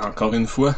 Encore une fois,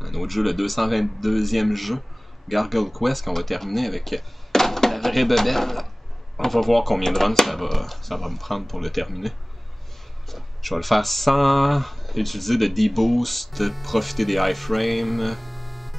un autre jeu, le 222e jeu, Gargle Quest, qu'on va terminer avec la vraie bebelle. On va voir combien de runs ça va, ça va me prendre pour le terminer. Je vais le faire sans utiliser de deboost, profiter des iframes,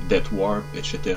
death warp, etc.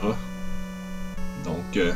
Donc, euh,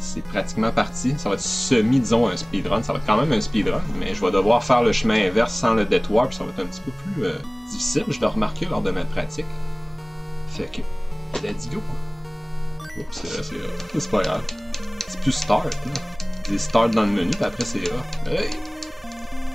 c'est pratiquement parti. Ça va être semi, disons, un speedrun. Ça va être quand même un speedrun, mais je vais devoir faire le chemin inverse sans le death warp. Ça va être un petit peu plus euh, difficile, je l'ai remarqué lors de ma pratique. Fait que, let's go. Oups, c'est c'est pas grave. C'est plus start, là. C'est start dans le menu, puis après c'est A. Hey!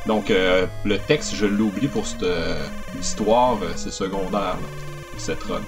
Donc, euh, le texte, je l'oublie pour cette euh, histoire, euh, c'est secondaire, là, cette run.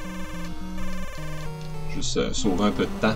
Juste sauver un peu de temps.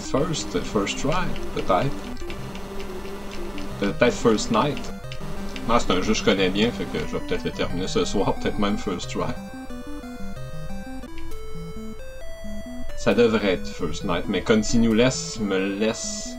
First, first try, peut-être. Peut-être first night. Non, c'est un jeu que je connais bien, fait que je vais peut-être le terminer ce soir, peut-être même first try. Ça devrait être first night, mais continueless me laisse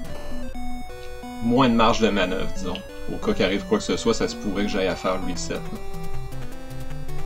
moins de marge de manœuvre, disons. Au cas qu'arrive quoi que ce soit, ça se pourrait que j'aille à faire le reset. là.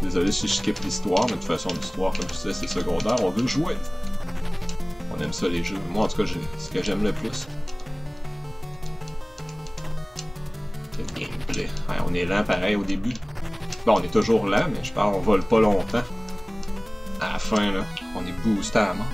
Désolé si je skip l'histoire, mais de toute façon, l'histoire, comme je disais, c'est secondaire. On veut jouer. On aime ça, les jeux. Moi, en tout cas, c'est ce que j'aime le plus. Ouais, on est lent pareil au début. Bon, on est toujours lent, mais je parle, on vole pas longtemps. À la fin, là, on est boosté à mort.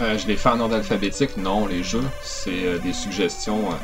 Euh, je les fais en ordre alphabétique. Non, les jeux, c'est euh, des suggestions. euh,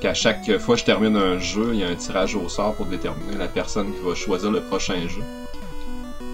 qu'à chaque fois que je termine un jeu, il y a un tirage au sort pour déterminer la personne qui va choisir le prochain jeu.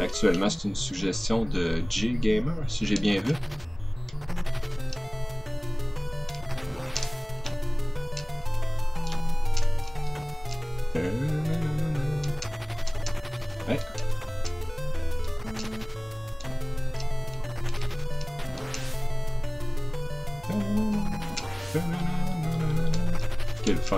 Actuellement, c'est une suggestion de J Gamer, si j'ai bien vu.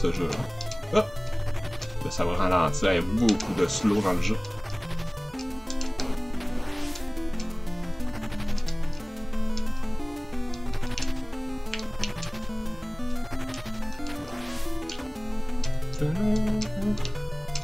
Ce jeu là. Hop! Là, ça va ralentir, beaucoup de slow dans le jeu.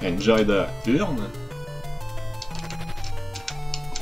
Enjoy the urne.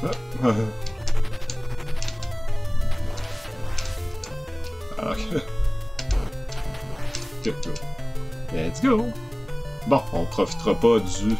Hop. Alors que... Let's go! Bon, on profitera pas du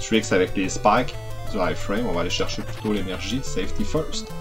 tricks avec les spikes, du iframe, on va aller chercher plutôt l'énergie, safety first.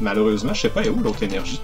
Malheureusement, je sais pas, est où l'autre énergie?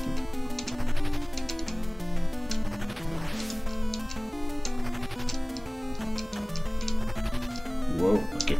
Wow, ok.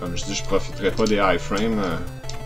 Comme je dis, je profiterai pas des iframes, euh,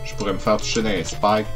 je pourrais me faire toucher dans les spikes,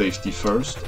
safety first.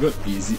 Good, easy.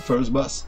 First boss.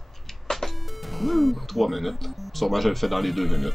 Woo! 3 minutes. Sûrement je le fais dans les 2 minutes.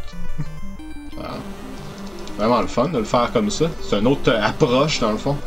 Vraiment le fun de le faire comme ça. C'est une autre euh, approche dans le fond.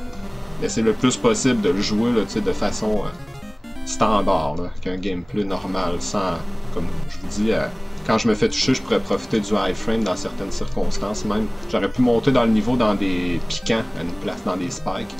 C'est le plus possible de le jouer de façon euh, standard, qu'un gameplay normal, sans, comme je vous dis, euh, quand je me fais toucher, je pourrais profiter du iframe dans certaines circonstances même. J'aurais pu monter dans le niveau dans des piquants à une place, dans des spikes.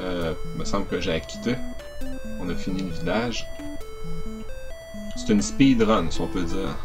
Euh, me semble que j'ai acquitté. On a fini le village. C'est une speedrun, si on peut dire.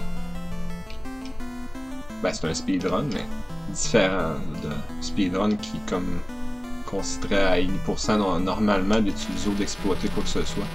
Ben, c'est un speedrun, mais différent de speedrun qui, comme, consisterait à 1% no- normalement d'utiliser ou d'exploiter quoi que ce soit.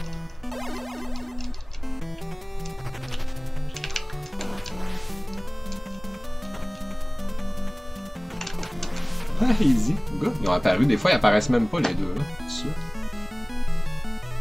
Ah, easy, good. Ils ont apparu, des fois ils apparaissent même pas les deux là. suite.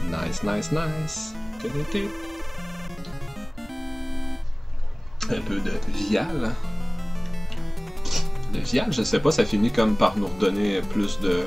Nice, nice, nice. Un peu de vial. Le vial, je sais pas, ça finit comme par nous redonner plus de,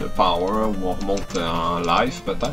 de power ou on remonte en life peut-être.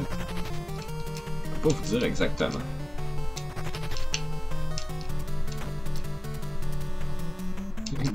Je peux pas vous dire exactement.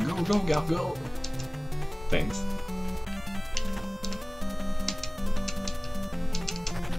Go, go, gargoyle! Thanks.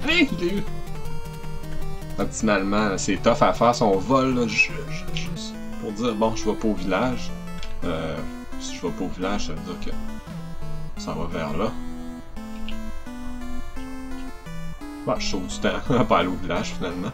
Allez, je l'ai eu! Optimalement, c'est tough à faire son vol, là, ju- ju- juste pour dire, bon, je vais pas au village. Euh, je vais pas au village, ça veut dire que ça va vers là. Bah, je sauve du temps à pas aller au village, finalement.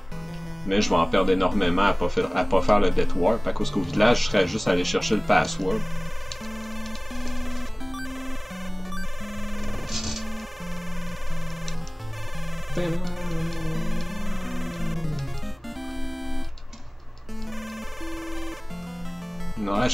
Mais je vais en perdre énormément à pas faire, à pas faire le Death Warp, à cause qu'au village, je serais juste allé chercher le password.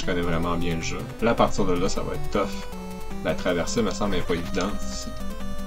Connais vraiment bien le jeu. Là, à partir de là, ça va être tough. La traversée me semble pas évidente ici.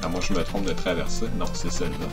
Que je me trompe de traversée. Non, c'est celle-là.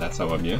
À ça va bien?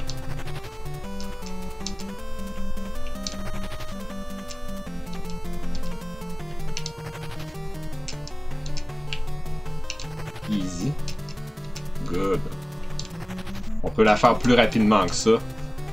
La faire plus rapidement que ça,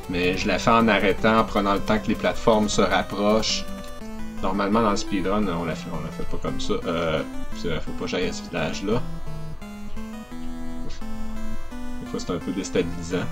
mais je la fais en arrêtant, en prenant le temps que les plateformes se rapprochent. Normalement, dans le speedrun, on la fait, on la fait pas comme ça. Euh, faut pas j'aille à ce village-là. Des fois, c'est un peu déstabilisant.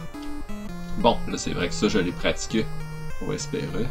Bon, là, c'est vrai que ça, je l'ai pratiqué. On va espérer.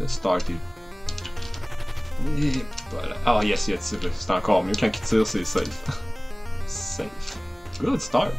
Le start est... Et voilà. Ah, yes, il a tiré. C'est encore mieux. Quand il tire, c'est safe. safe. Good start.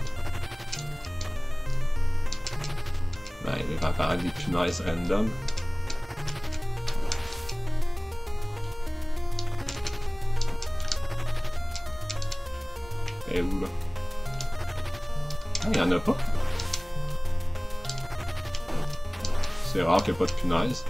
Des punaises random. Et où là? Ah, il y en a pas. C'est rare qu'il n'y ait pas de punaises.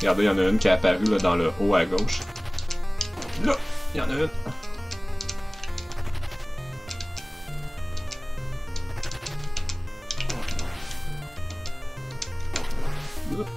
Regardez, il y en a une qui est apparue là, dans le haut à gauche. Là, il y en a une.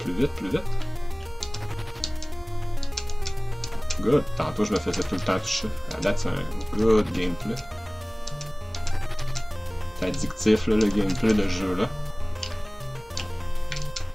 Plus vite, plus vite. Good. Tantôt, je me faisais tout le temps toucher. À date, c'est un good gameplay. C'est addictif, là, le gameplay de ce jeu-là.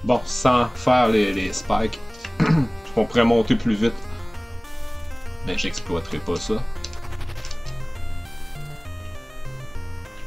Bon, sans faire les, spikes, on pourrait monter plus vite. Mais j'exploiterai pas ça.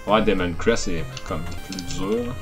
Ouais, Demon Crest est comme plus dur.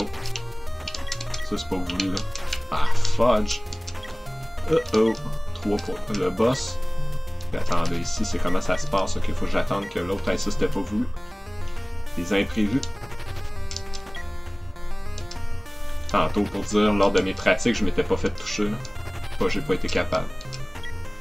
Oh. Ça c'est pas voulu là. Ah fudge. Oh oh. 3 pour le boss. Attendez, ici c'est comment ça se passe. Ok, faut que j'attende que l'autre aille ça c'était pas voulu. Les imprévus. Tantôt pour dire, lors de mes pratiques, je m'étais pas fait toucher. là. Pas, j'ai pas été capable.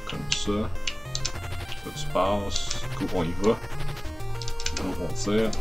Comme ça. Ça tu passes? Coup on y va. Coup on tire.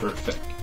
Perfect.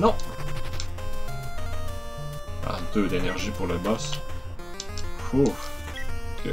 Non! Ah, deux d'énergie pour le boss. Ouf. Ok.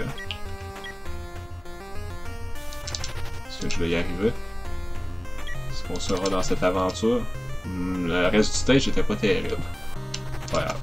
Est-ce que je vais y arriver? Est-ce qu'on sera dans cette aventure? Hmm, le reste du stage était pas terrible. Pas grave.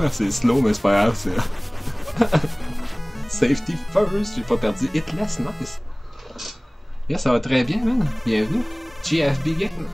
c'est slow, mais c'est pas grave. Safety first, j'ai pas perdu. Hitless, nice. Yeah, ça va très bien, man. Bienvenue. GFB Game.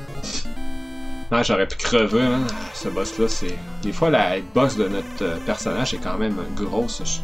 Non, j'aurais pu crever, man. Ce boss-là, c'est. Des fois, la hitbox de notre euh, personnage est quand même grosse.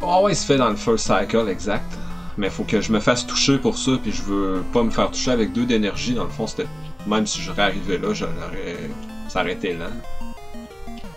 Oh, ouais, il se fait dans le first cycle, exact. Mais faut que je me fasse toucher pour ça, puis je veux pas me faire toucher avec deux d'énergie. Dans le fond, c'était Même si j'aurais arrivé là, j'aurais. Ça aurait été.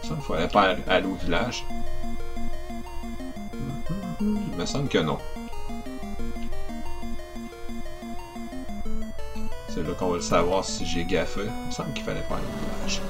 Ça ne fallait pas aller au village. Il me semble que non. C'est là qu'on va le savoir si j'ai gaffé. Il me semble qu'il fallait pas aller au village.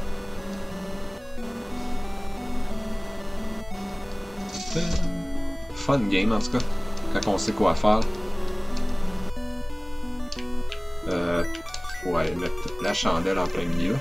Fun game en tout cas, quand on sait quoi faire. Aller mettre la chandelle en plein milieu.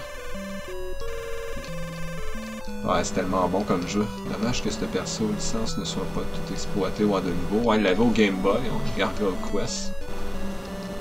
Ouais, c'est tellement bon comme jeu. Dommage que ce perso licence ne soit pas tout exploité ou à de nouveau. Ouais, il l'avait au Game Boy, on Gargoyle Quest.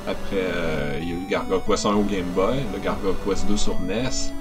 Après, euh, il y a eu Gargoyle Quest 1 au Game Boy, le Gargoyle Quest 2 sur NES,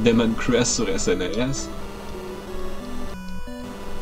Demon Crest sur SNES.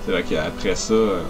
C'est vrai qu'après ça, euh,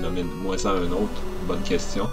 nommez-moi ça un autre. Bonne question.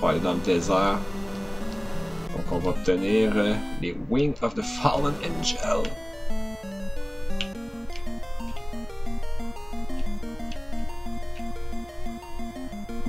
Faut aller dans le désert. Donc, on va obtenir euh, les Wings of the Fallen Angel.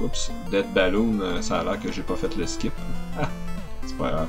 Oups, Dead Balloon, euh, ça a l'air que j'ai pas fait le skip. C'est pas grave.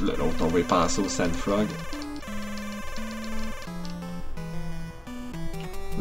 L'autre, on va y penser au Sandfrog.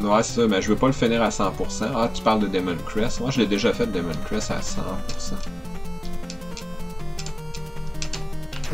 Ouais, c'est ça, mais je veux pas le finir à 100%. Ah, tu parles de Demon Crest. Moi, je l'ai déjà fait Demon Crest à 100%.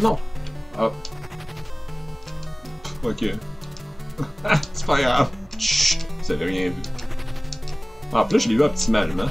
Non! Ah. Ok. c'est pas grave. Chut! Vous avez rien vu. En plus, je l'ai eu optimalement.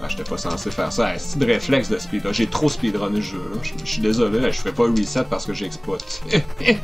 Ah, j'étais pas censé faire ça. C'est de réflexe de speed. J'ai trop speedrunné le jeu. Là. Je suis désolé, je ferai pas reset parce que j'ai exploité.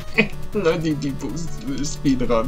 L'un des de speedrun.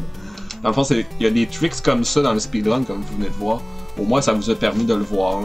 Dans le fond, il y a des tricks comme ça dans le speedrun, comme vous venez de voir. Au moins, ça vous a permis de le voir.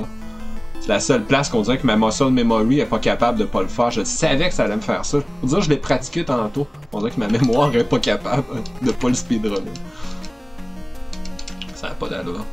C'est la seule place qu'on dirait que ma muscle memory est pas capable de pas le faire. Je savais que ça allait me faire ça. Faut dire, je l'ai pratiqué tantôt. On dirait que ma mémoire est pas capable de pas le speedrunner. Ça n'a pas d'allure.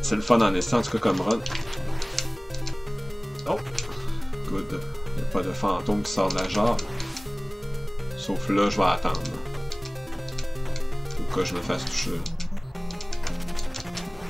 C'est le fun en instant, en tout cas comme run. Pas de fantôme qui sort de la jarre. Sauf là, je vais attendre. Au cas je me fasse toucher.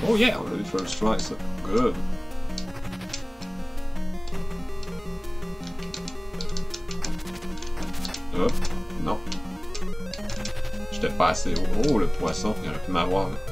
Oh yeah! On a eu first try, ça. Good. Hop. Non. J'étais pas assez haut. Oh, le poisson. Il aurait pu m'avoir, là.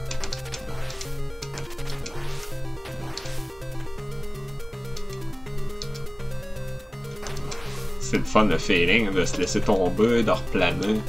C'est le fun, le feeling de se laisser tomber, de replaner.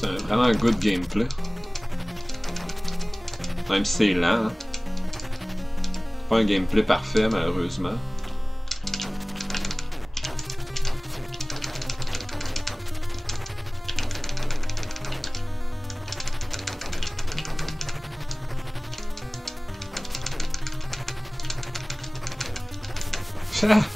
C'est vraiment un good gameplay. Même si c'est lent. Hein. Pas un gameplay parfait, malheureusement.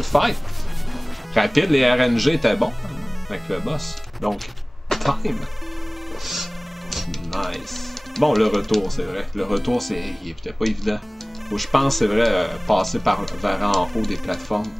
Good fight! Rapide, les RNG étaient bons avec le boss. Donc, time! Nice. Bon, le retour, c'est vrai. Le retour, c'est. Était pas évident. Faut, je pense, c'est vrai, euh, passer par vers en haut des plateformes.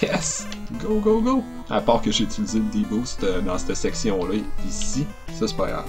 Yes! Go, go, go! À part que j'ai utilisé le D-Boost euh, dans cette section-là, ici. Ça, c'est pas grave.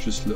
Juste là.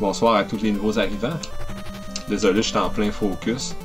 Bonsoir à tous les nouveaux arrivants. Désolé, j'étais en plein focus.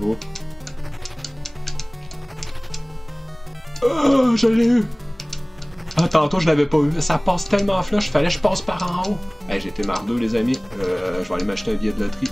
Oh. Oh, je l'ai eu! Ah, tantôt, je l'avais pas eu. Ça passe tellement flush, fallait que je passe par en haut. Hey, j'étais mardeux, les amis. Euh, je vais aller m'acheter un billet de loterie.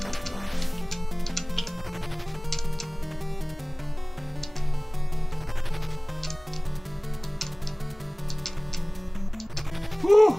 Ouh!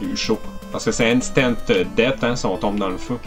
J'ai eu chaud. Parce que c'est instant death, hein, si on tombe dans le feu.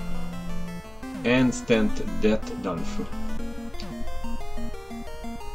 Instant death dans le feu.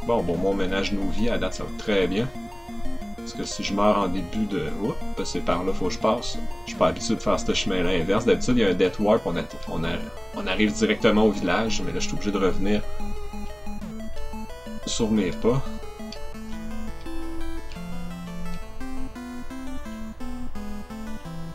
Bon, bon, mon ménage nos vies, à date, ça va très bien. Parce que si je meurs en début de... Oups, c'est par là faut que je passe. Je suis pas habitué de faire ce chemin-là inverse. D'habitude, il y a un death warp, on, on, arrive directement au village, mais là, je suis obligé de revenir sur mes pas.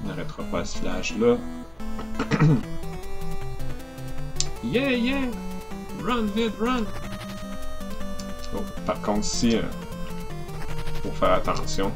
On n'arrêtera pas ce village-là. Yeah, yeah! Run, vite, run! Oh, par contre, ici, euh, faut faire attention.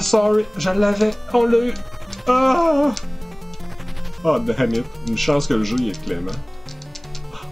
Sorry, je l'avais. On l'a eu. Ah! Oh, damn it. Une chance que le jeu il est clément.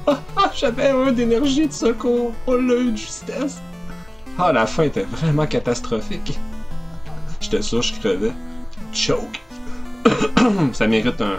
Ah, ah, j'avais un d'énergie de secours. On l'a eu de justesse. Ah, la fin était vraiment catastrophique. J'étais sûr que je crevais. Choke. ça mérite un.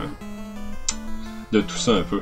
de tout ça un peu.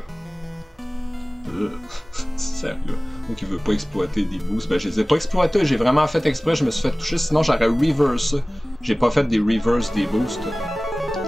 Euh, Sérieux. Moi qui veut pas exploiter des boosts, ben je les ai pas exploités, j'ai vraiment fait exprès, je me suis fait toucher, sinon j'aurais reversé. J'ai pas fait des reverse des boosts.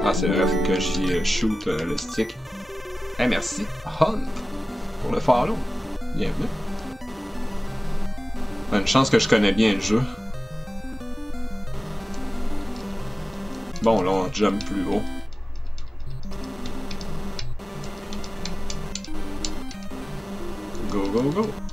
Ah c'est vrai, faut que j'y euh, shoot euh, le stick. Eh merci, Hunt, pour le follow. Bienvenue. Une chance que je connais bien le jeu. Bon, là, on jump plus haut. Go, go, go!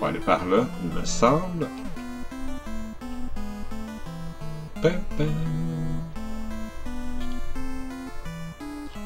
Faut aller par là, il me semble.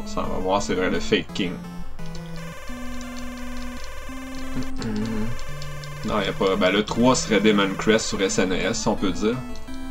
On s'en va voir, c'est vrai, le Fake King. Non, y a pas. Ben, le 3 serait Demon Crest sur SNES, on peut dire.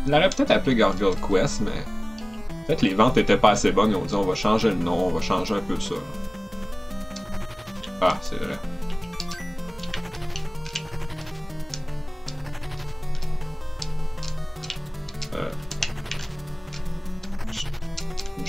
Il l'aurait peut-être appelé Gargoyle Quest, mais. Peut-être les ventes étaient pas assez bonnes, ils ont dit on va changer le nom, on va changer un peu ça. Ah, c'est vrai.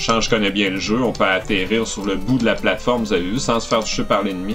Chance je connais bien le jeu, on peut atterrir sur le bout de la plateforme, vous avez vu, sans se faire toucher par l'ennemi.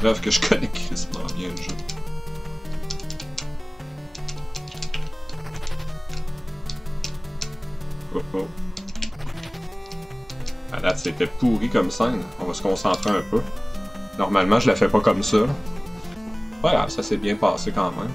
Preuve que je connais crissement bien le jeu. Oh oh. À date, c'était pourri comme scène. On va se concentrer un peu. Normalement, je la fais pas comme ça. Voilà, ça s'est bien passé quand même.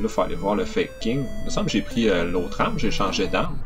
Là, faut aller voir le Fake King. Il me semble que j'ai pris euh, l'autre arme, j'ai changé d'arme.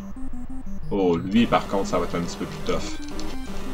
Oh, lui, par contre, ça va être un petit peu plus tough.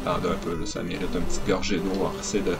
Attendez un peu, là, ça mérite un petit gorgée d'eau. On va essayer de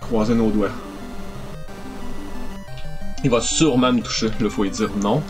croiser nos doigts. Il va sûrement me toucher. Là, faut lui dire non.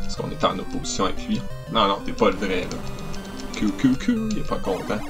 Parce qu'on est en opposition avec lui. Non, non, t'es pas le vrai, là. Q, Q, Q, il est pas content.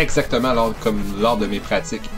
Exactement lors, comme lors de mes pratiques.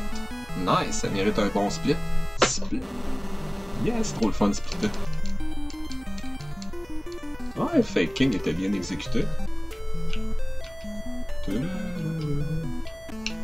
Nice, ça mérite un bon split. Split. Yes, trop le fun de splitter. Ouais, Fake King était bien exécuté.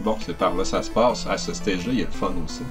Bon, c'est par là ça se passe. À ce stage-là, il y a le fun aussi.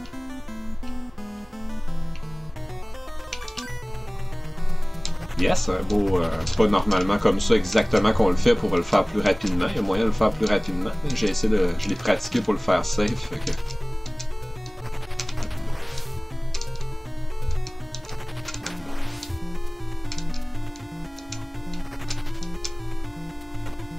Yes, un beau... Euh, c'est pas normalement comme ça exactement qu'on le fait pour le faire plus rapidement. Il y a moyen de le faire plus rapidement. J'ai essayé de... Je l'ai pratiqué pour le faire safe.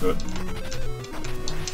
Good.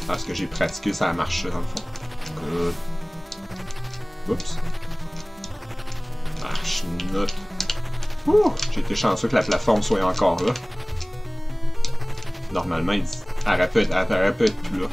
Parce que j'ai pratiqué, ça a marché dans le fond. Good. Oups. Ah, chenoute. J'ai été chanceux que la plateforme soit encore là. Normalement, il elle aurait pu être, être plus là.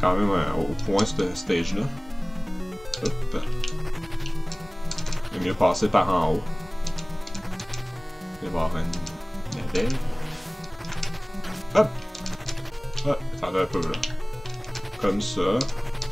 Quand même euh, au point, ce stage-là. Hop. Il mieux passer par en haut. Il va avoir une abeille. Hop! Ah, attendez un peu là. Comme ça.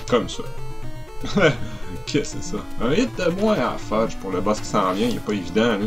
Comme ça. Qu'est-ce que c'est ça? Un hit de moins à fudge pour le boss qui s'en vient, il est pas évident là.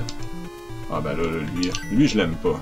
Ah ben là, lui, lui je l'aime pas.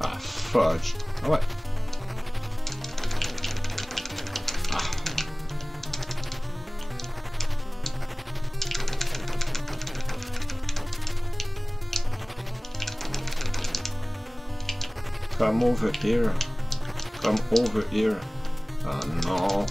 Ah fudge. Ah ouais. Come over here. Come over here. Ah non.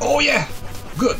Oh yeah! Good!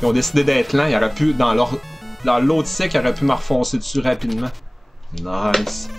Ils ont décidé d'être lents, ils auraient pu, dans leur dans l'autre sec, ils auraient pu me refoncer dessus rapidement. Nice.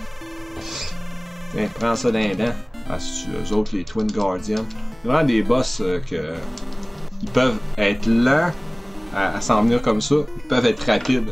Tiens, prends ça d'un dent. Ah, c'est eux autres, les Twin Guardians? Vraiment des boss euh, que. Ils peuvent être lents à, à s'en venir comme ça. Ils peuvent être rapides.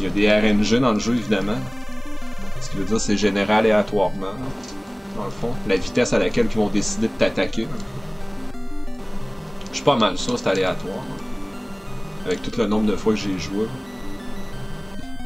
Il y a des RNG dans le jeu, évidemment. Ce qui veut dire que c'est généré aléatoirement. Dans le fond. La vitesse à laquelle ils vont décider de t'attaquer. Je suis pas mal sûr, c'est aléatoire. Avec tout le nombre de fois que j'ai joué.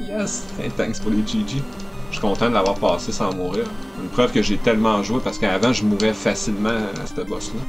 Yes! Hey, thanks pour les GG. Je suis content de l'avoir passé sans mourir. Une preuve que j'ai tellement joué parce qu'avant je mourais facilement à ce boss-là.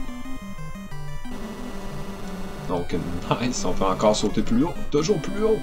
Donc nice, on peut encore sauter plus haut. Toujours plus haut!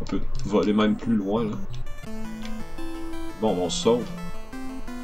On peut voler même plus loin là. Bon, on sauve.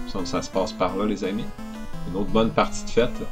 Ça, ça se passe par là les amis. Une autre bonne partie de fête là.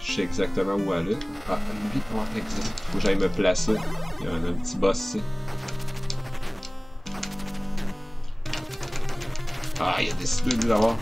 Je sais exactement où aller. Ah, lui, exact. Faut que j'aille me placer. Il y a un, petit boss ici. Ah, il a décidé de l'avoir.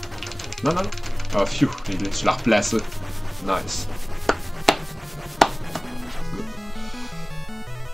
Non, non, non. Ah, phew, tu l'as replacé. Nice.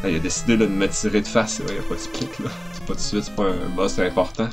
Ah, il a décidé là, de me tirer de face. Ouais, il n'y a pas de split là. C'est pas de suite, c'est pas un boss important.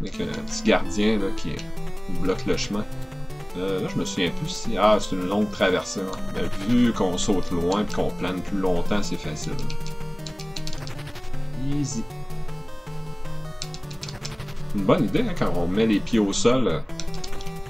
Avec un petit gardien là, qui bloque le chemin. Euh, là, je me souviens plus si. Ah, c'est une longue traversée. hein. Mais vu qu'on saute loin et qu'on plane plus longtemps, c'est facile. Easy. Une bonne idée hein, quand on met les pieds au sol, euh,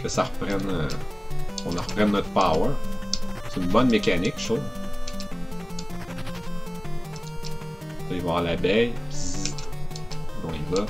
que ça reprenne. euh, on en reprenne notre power. C'est une bonne mécanique, je trouve. Il y avoir l'abeille. Bzzz. On y va.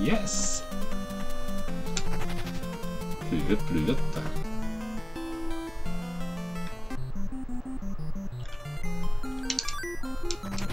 Yes! Plus vite, plus vite.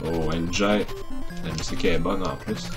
Oh, NJ. La musique est bonne en plus.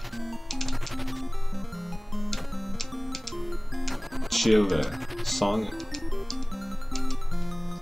Chill euh, song.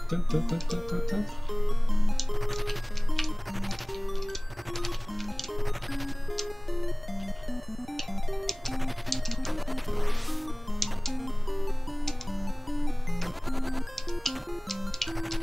Tun, tun, tun, tun, tun, tun.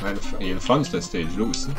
Ouais, le fun- il est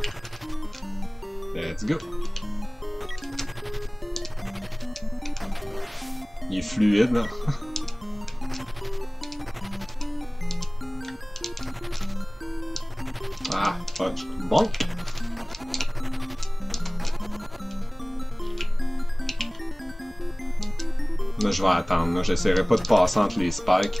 J'essaierai pas de passer entre les spikes.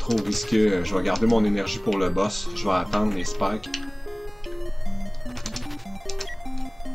Trop risqué. Euh, Je vais garder mon énergie pour le boss. Je vais attendre les spikes.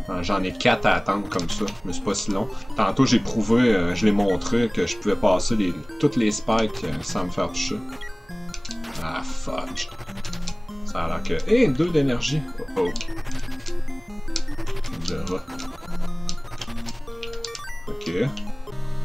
Ah, J'en ai 4 à attendre comme ça, mais c'est pas si long. Tantôt j'ai prouvé, euh, je l'ai montré que je pouvais passer les, toutes les spikes euh, sans me faire toucher. Ah fudge. Ça a l'air que. Hé, deux d'énergie. Oh oh.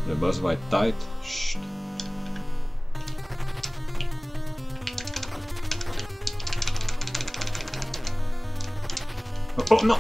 Le boss va être tête. Chut. Oh, oh non!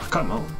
Ah, come on!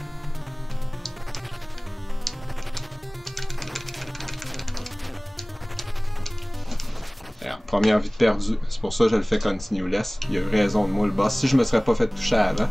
Première vie perdue. C'est pour ça que je le fais continueless. Il a eu raison de moi le boss. Si je me serais pas fait toucher avant.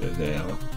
Le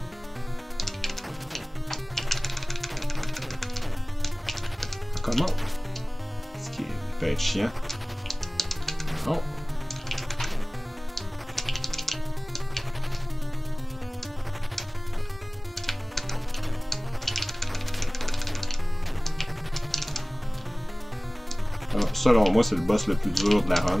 moi, c'est le boss le plus dur de la run.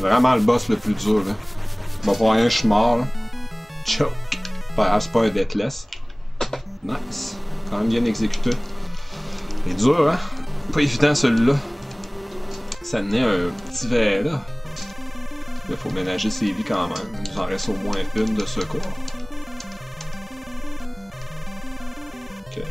Vraiment le boss le plus dur, là. Bon, pour rien, je suis mort. Choke. Pas c'est pas un deathless. Nice. Quand même bien exécuté. Il est dur, hein? Pas évident, celui-là. Ça tenait un petit verre, là. Il faut ménager ses vies quand même. Il nous en reste au moins une de secours.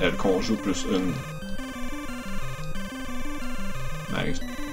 Elle qu'on joue plus une.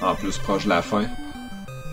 En plus proche de la fin.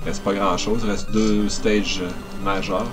Il reste pas grand chose, il reste deux stages euh, majeurs.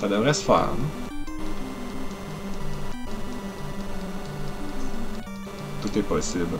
Ça devrait se faire, non? Tout est possible.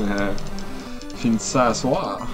Euh, Finis ça à soir.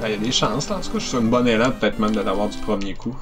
Ben, Il y a des chances, là. en tout cas, je suis sur une bonne élan, peut-être même de l'avoir du premier coup.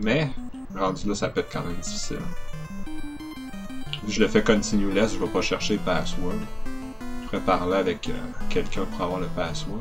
Mais, rendu là, ça peut être quand même difficile. Je le fais continueless, je vais pas chercher password. Je pourrais parler avec euh, quelqu'un pour avoir le password.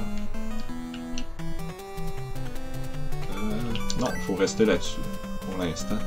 Euh, non, il faut rester là-dessus, pour l'instant.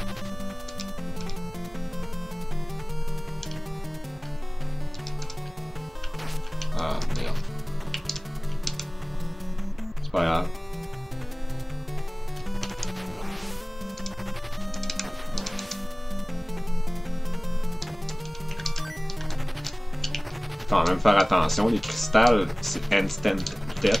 Quand même faire attention, les cristals, c'est instant death.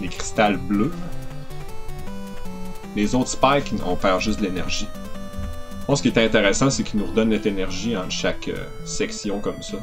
Les cristals bleus. Les autres spikes, on perd juste de l'énergie. Ce qui est intéressant, c'est qu'ils nous redonnent notre énergie en chaque euh, section comme ça.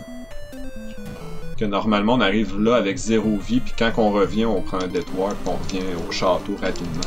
Que normalement, on arrive là avec zéro vie, puis quand on revient, on prend un warp, on revient au château rapidement.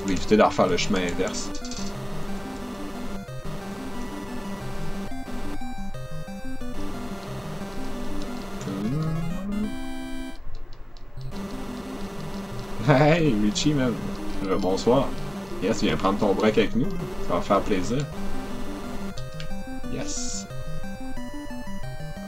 Pour éviter de refaire le chemin inverse. Richie. Euh, bonsoir. Yes, viens prendre ton break avec nous. Ça va faire plaisir. Yes.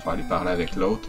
Va aller parler avec l'autre.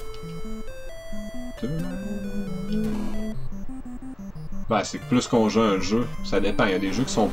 Ben, c'est plus qu'on joue un jeu, ça dépend. Il y a des jeux qui sont.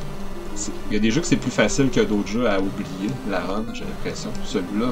Il y a des jeux que c'est plus facile que d'autres jeux à oublier, la run, j'ai l'impression. Celui-là.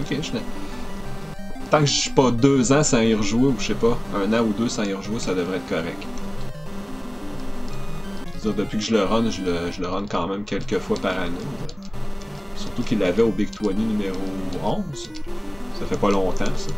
Ok, je. Tant que je suis pas deux ans sans y rejouer, ou je sais pas, un an ou deux sans y rejouer, ça devrait être correct. C'est-à-dire, depuis que je le run, je le, je run quand même quelques fois par année. Surtout qu'il l'avait au Big 20 numéro 11. Ça fait pas longtemps, ça.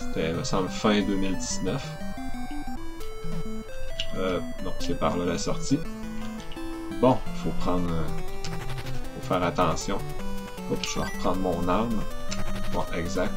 C'était, me semble, fin 2019. Euh, c'est par là la sortie. Bon, faut prendre... euh, faut faire attention. Oups, je vais reprendre mon arme. Bon, exact.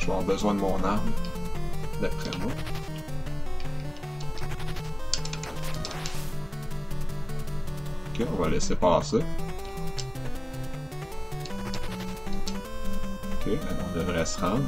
Je vais avoir besoin de mon arme. D'après moi. Ok, on va laisser passer. Ok, on devrait se rendre.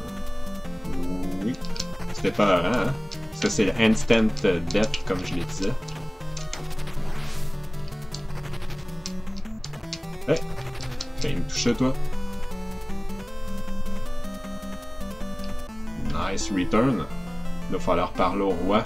Oui. C'était pas hein? Ça, c'est l'instant death, comme je l'ai disais. Hey! T'as me toucher, toi? Nice return. Il va falloir parler au roi.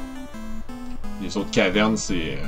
Les autres cavernes, c'est euh,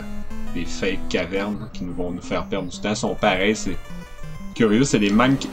des fake cavernes qui nous vont nous faire perdre du temps. sont pareils, c'est curieux. C'est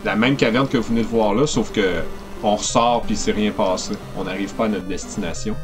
la même caverne que vous venez de voir là, sauf que on ressort puis c'est rien passé. On n'arrive pas à notre destination.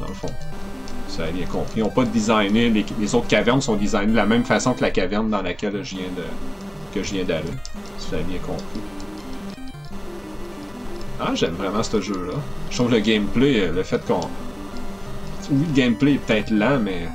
Dans le fond. Ça a bien compris. Ils n'ont pas designé. Les, les autres cavernes sont designées de la même façon que la caverne dans laquelle je viens de. que je viens d'aller. Ça a bien compris. Ah, j'aime vraiment ce jeu-là. Je trouve le gameplay, euh, le fait qu'on. Oui, le gameplay est peut-être lent, mais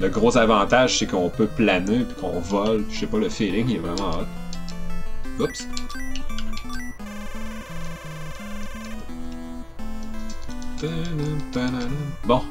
le gros avantage, c'est qu'on peut planer, puis qu'on vole. Je sais pas, le feeling il est vraiment hot. Oups. Bon,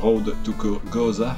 Road to Go- Goza.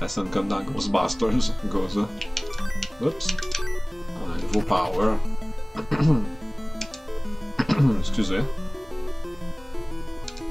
Ça sonne comme dans Ghostbusters, Goza. Oups. On a un nouveau power. Excusez.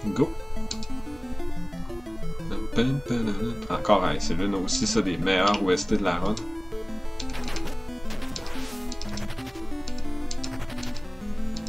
Go. Encore un, c'est l'une aussi, ça, des meilleurs OST de la run.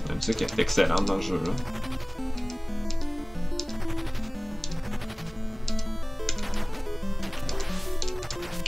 La musique est excellente dans le jeu.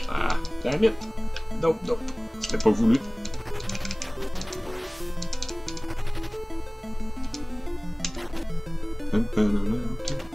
Ah, la mythe! Dope, dope. C'était pas voulu.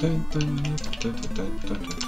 Oups.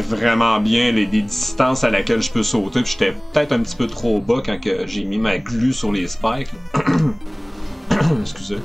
Vraiment bien les, distances à laquelle je peux sauter, puis j'étais peut-être un petit peu trop bas quand j'ai mis ma glue sur les spikes. Excusez.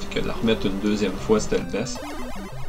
Fait que de la remettre une deuxième fois, c'était le best.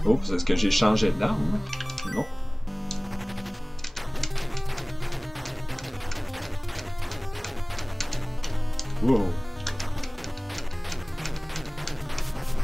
Oh, est-ce que j'ai changé d'arme? Non. Wow.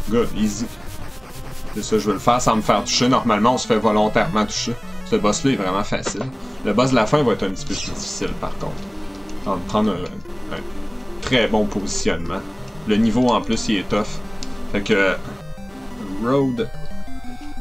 Good, easy. C'est ça, je vais le faire sans me faire toucher. Normalement, on se fait volontairement toucher. Ce boss-là est vraiment facile. Le boss de la fin va être un petit peu plus difficile, par contre. On va prendre un, très bon positionnement. Le niveau, en plus, il est tough. Fait que... Road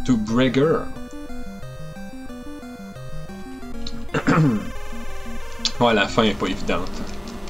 to Breaker. ouais, la fin est pas évidente.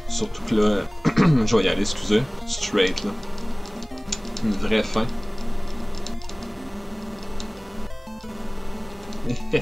Surtout que là, je vais y aller, excusez, straight là. Une vraie fin.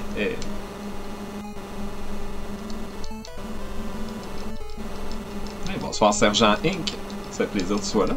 Bonsoir Sergent Inc. Ça fait plaisir que tu là.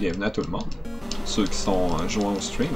Bienvenue à tout le monde. Tous ceux qui sont euh, joints au stream.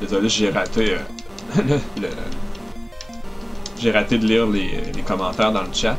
Désolé, j'ai raté euh, le- J'ai raté de lire les, les commentaires dans le chat.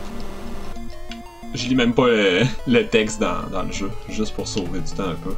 Je lis même pas euh, le texte dans le jeu, juste pour sauver du temps un peu.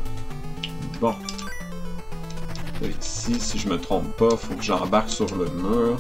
Ici, si je me trompe pas, faut que j'embarque sur le mur.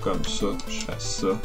Comme ça, je fasse ça.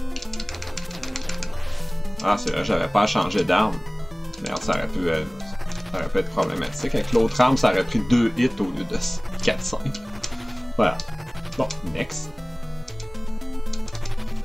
Ah, c'est vrai, j'avais pas à changer d'arme. Merde, ça aurait pu être, ça aurait pu être problématique. Avec l'autre arme, ça aurait pris deux hits au lieu de 4-5. Voilà. Bon, next.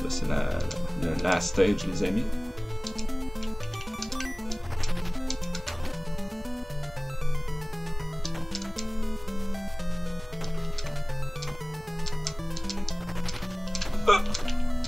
Là, c'est la, le last stage, les amis.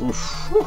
Ouf. Ouh.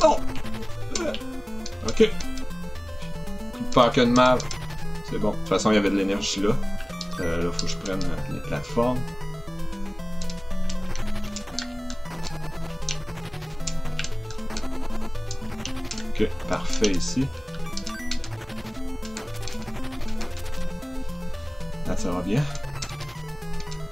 Non! Ok. Plus de peur que de mal. C'est bon. De toute façon, il y avait de l'énergie là. Euh, là, faut que je prenne les plateformes. Ok, parfait ici. Ça va bien?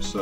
Ça?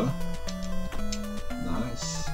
Nice.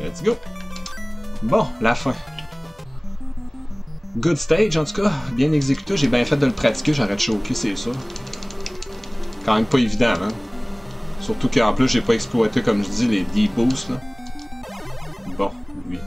Let's go. Bon, la fin. Good stage en tout cas, bien exécuté, j'ai bien fait de le pratiquer, j'arrête de choquer, c'est sûr. Quand même pas évident, hein. Surtout qu'en plus j'ai pas exploité, comme je dis, les D-boosts là. Bon, oui.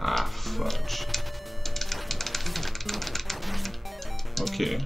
Ah, fudge. Ok.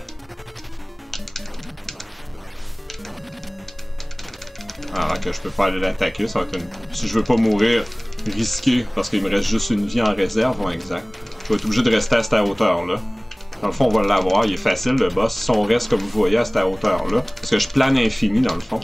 Que je peux pas aller l'attaquer, ça va être une... Si je veux pas mourir, risqué, parce qu'il me reste juste une vie en réserve, ouais, exact. Je vais être obligé de rester à cette hauteur-là. Dans le fond, on va l'avoir, il est facile le boss. Si on reste comme vous voyez à cette hauteur-là, parce que je plane infini dans le fond.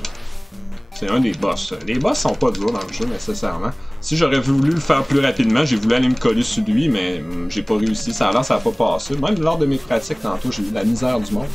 C'est un des boss. Les boss sont pas durs dans le jeu nécessairement. Si j'aurais voulu le faire plus rapidement, j'ai voulu aller me coller sur lui, mais hum, j'ai pas réussi. Ça a l'air, ça a pas passé. Même lors de mes pratiques tantôt, j'ai eu la misère du monde.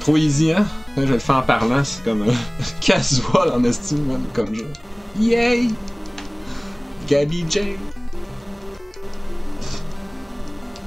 Trop easy, hein? Je le fais en parlant, c'est comme euh, casual en estime, comme jeu. Yay! Gabby J.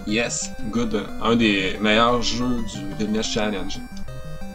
Yes, good. Un des meilleurs jeux du Vilnius Challenge.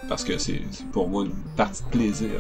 Parce que c'est pour moi une partie de plaisir.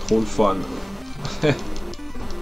Trop le fun.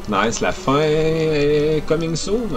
nice, la fin est coming soon.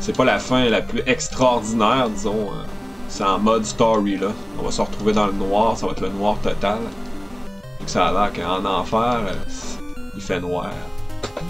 C'est pas la fin la plus extraordinaire, disons, euh, C'est en mode story, là. On va se retrouver dans le noir, ça va être le noir total. Donc ça a l'air qu'en enfer, euh, il fait noir.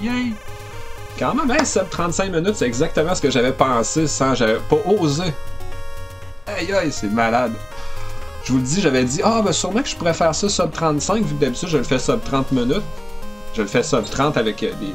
Yay! Quand même, hein, sub 35 minutes, c'est exactement ce que j'avais pensé sans... J'avais pas osé. Aïe aïe, c'est malade. Je vous le dis, j'avais dit, ah, ben sûrement que je pourrais faire ça sub 35, vu que d'habitude je le fais sub 30 minutes. Je le fais sub 30 avec euh, des-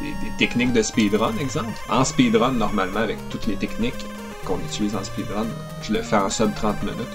des techniques de speedrun, exemple. En speedrun, normalement, avec toutes les techniques qu'on utilise en speedrun, je le fais en sub 30 minutes.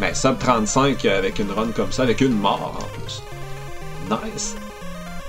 Mais sub 35 euh, avec une run comme ça, avec une mort en plus. Nice!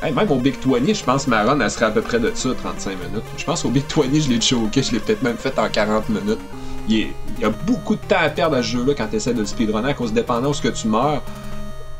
Hey, même au Big 20, je pense que ma run, elle serait à peu près de ça, 35 minutes. Je pense qu'au Big 20, je l'ai choqué, je l'ai peut-être même fait en 40 minutes. Il, y a beaucoup de temps à perdre à ce jeu-là quand tu essaies de le speedrunner à cause dépendant où ce que tu meurs.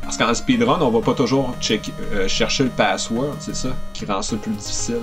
Parce qu'en speedrun, on va pas toujours euh, chercher le password, c'est ça, qui rend ça plus difficile.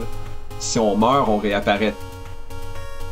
Si on meurt, on réapparaît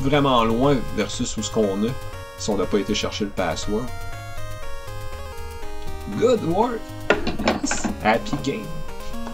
vraiment loin versus où ce qu'on est si on n'a pas été chercher le password. Good work! Happy game!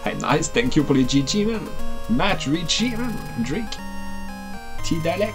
Hey, nice, thank you pour les GG, man! Matt Ricci, man! Drake! T. Dalek!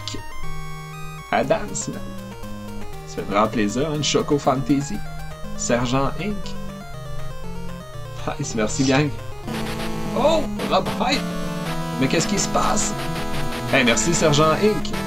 Adams, man! Ça fait vraiment plaisir, hein? Choco Fantasy! Sergent Inc! Nice, merci, gang! Oh! Rob Hype! Mais qu'est-ce qui se passe? Hey, merci, Sergent Inc!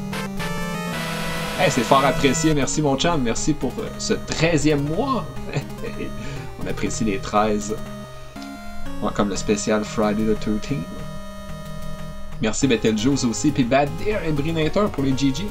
Hey, c'est fort apprécié, merci, mon chum! Merci pour euh, ce 13e mois! On apprécie les 13. Ouais, comme le spécial Friday the 13th. Merci Betelgeuse aussi, puis Bad Deer et Brinator pour les GG.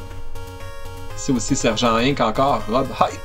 C'est aussi Sergent Inc. encore, Rob Hype.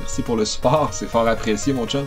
Merci pour le support, c'est fort apprécié mon chum.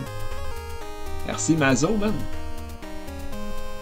Merci Mazo, man.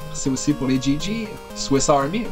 Merci aussi pour les GG, Swiss Army.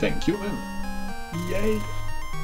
Thank you, man. Yay!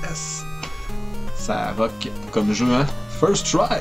Yes! Ça rock comme jeu, hein? First try!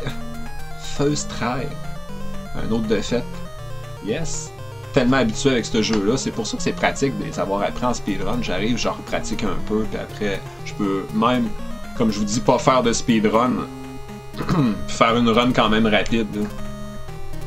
First try! Un autre défaite. Yes! Tellement habitué avec ce jeu-là, c'est pour ça que c'est pratique de les avoir appris en speedrun. J'arrive, genre pratique un peu, puis après, je peux même, comme je vous dis, pas faire de speedrun, faire une run quand même rapide,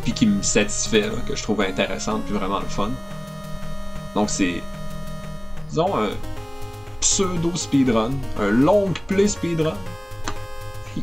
puis qui me satisfait, là, que je trouve intéressante, puis vraiment le fun. Donc c'est, disons, un pseudo speedrun, un long play speedrun.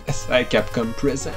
Yes, hey, Capcom present.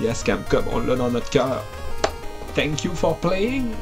Yes, Capcom, on l'a dans notre cœur. Thank you for playing.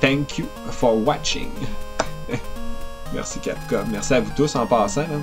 Thank you for watching. Merci Capcom. Merci à vous tous en passant. hein.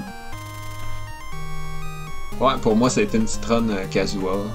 Ouais, pour moi, ça a été une petite run euh, casual.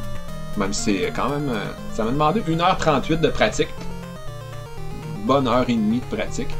Même si c'est quand même. euh, ça m'a demandé 1h38 de pratique. Bonne heure et demie de pratique.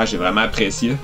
Ah, j'ai vraiment apprécié.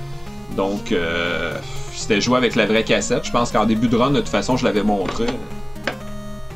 Donc, euh, c'était joué avec la vraie cassette. Je pense qu'en début de run, de toute façon, je l'avais montré.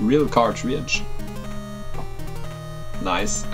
Real cartridge. Nice.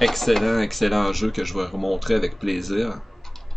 Excellent, excellent jeu que je vais remontrer avec plaisir.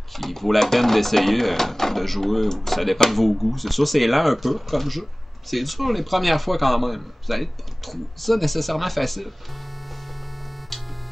Qui vaut la peine d'essayer euh, de jouer. ou Ça dépend de vos goûts. C'est sûr, c'est lent un peu comme jeu. C'est dur les premières fois quand même. Vous allez pas trouver ça nécessairement facile.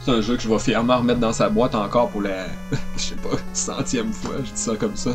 C'est un jeu que je vais fièrement remettre dans sa boîte encore pour la, je sais pas, centième fois, je dis ça comme ça.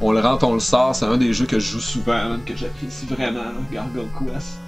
On le rentre, on le sort, c'est un des jeux que je joue souvent, que j'apprécie vraiment, là, Gargoyle Quest.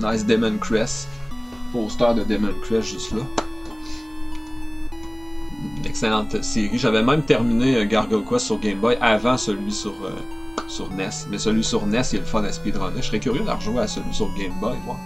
Nice Demon Crest. Poster de Demon Crest juste là. Excellente série. J'avais même terminé euh, Gargoyle Quest sur Game Boy avant celui sur, euh, sur NES. Mais celui sur NES, il est le fun à speedrunner. Je serais curieux de rejouer à celui sur Game Boy, moi.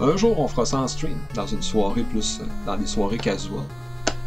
Un jour, on fera ça en stream, dans une soirée plus. euh, dans des soirées casual.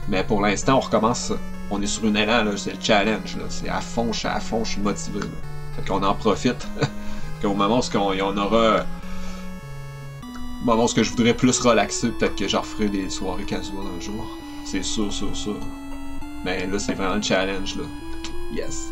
Mais pour l'instant, on recommence. On est sur une élan, là, c'est le challenge. Là. C'est à fond, je suis à fond, je suis motivé. Là. Fait qu'on en profite. Au moment où on, en aura. Au moment où je voudrais plus relaxer, peut-être que j'en referai des soirées casual un jour. C'est sûr, sûr, sûr. Mais là, c'est vraiment le challenge. Là. Yes.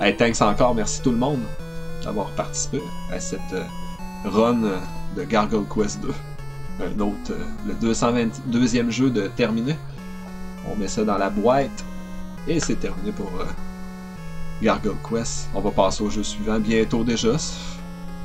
Hey, thanks encore, merci tout le monde d'avoir participé à cette euh, run euh, de Gargoyle Quest 2. Un autre, euh, le 222e jeu de terminé. On met ça dans la boîte. Et c'est terminé pour euh, Gargoyle Quest. On va passer au jeu suivant bientôt déjà.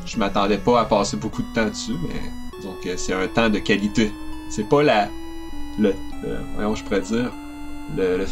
Je m'attendais pas à passer beaucoup de temps dessus, mais que c'est un temps de qualité. C'est pas la. Le. voyons, je pourrais dire. Le-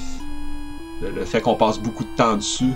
le fait qu'on passe beaucoup de temps dessus,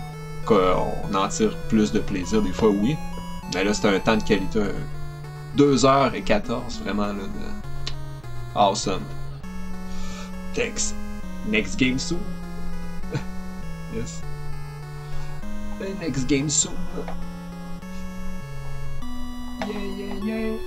qu'on en tire plus de plaisir, des fois oui. Mais là, c'est un temps de qualité. 2h14, vraiment, là, de... Awesome. Next, next game soon. yes. Ben, next game soon. Yeah, yeah, yeah.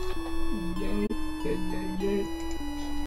Yeah, yeah, yeah, yeah.